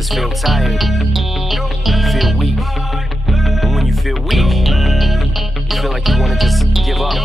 just feel tired, feel weak. And when you feel weak, you feel like you wanna just give up.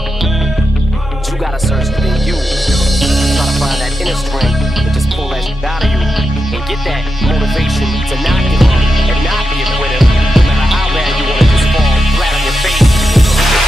But you gotta search within you. Try to find that inner strength and just pull that shit out of you. And get that motivation to not give up and not be a quitter. No matter how bad you wanna just fall flat on your face.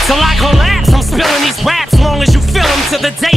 Till I collapse, I'm spilling these raps long as you feel them. To the day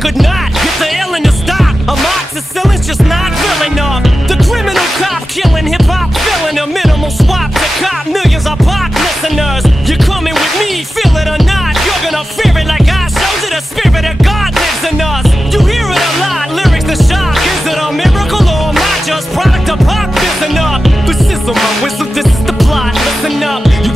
could not get the illin to stop. Amoxicillin's just not real enough. The criminal cop killing hip hop, filling a minimal swap to cop millions of pop listeners. You're coming with me, feel it or not. You're gonna fear it like I showed you. The spirit of God lives in us. You hear it a lot, lyrics to shock. Is it a miracle or am I just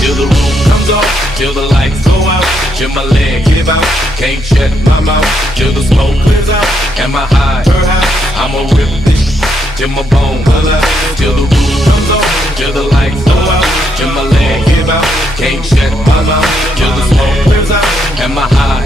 Till the roof comes off, till the lights go out, till my leg give out, can't shut my mouth, till the smoke clears out, and my high, her high, I'ma rip this till my bone out, till the roof comes off, till the lights go out, till my leg give out, can't shut my mouth, till the smoke clears out, and my high,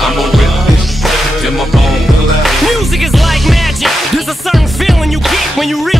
I'ma rip this till my bone out. Music is like magic. There's a certain feeling you get when you reel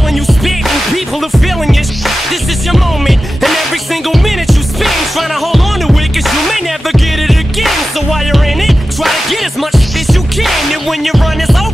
never get it again. So while you're in it, try to get as much as you can. And when you run, is over,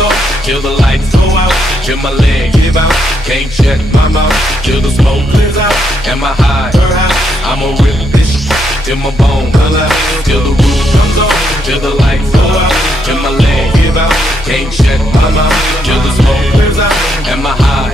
off, till the lights go out, till my leg give out, can't shut my mouth, till the smoke clears out, and my high, her high, I'ma rip this till my bone pull out, till the roof comes off, till the lights go out, till my leg give out, can't shut my mouth, till the smoke clears out, and my high,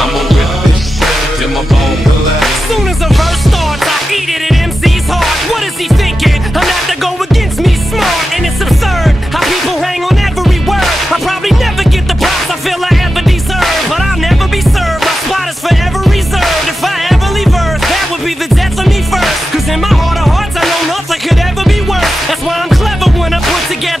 death of me first. Cause in my heart of hearts, I know nothing could ever be worse. That's why I'm clever when I put together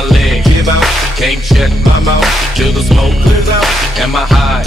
my leg give out, can't shut my mouth, till the smoke clears out, and my high,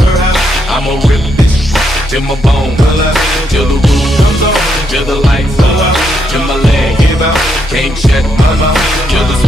I'ma rip this till my bone out, till the roof comes off, till the lights go out, till my leg give out, can't shut my mouth, till the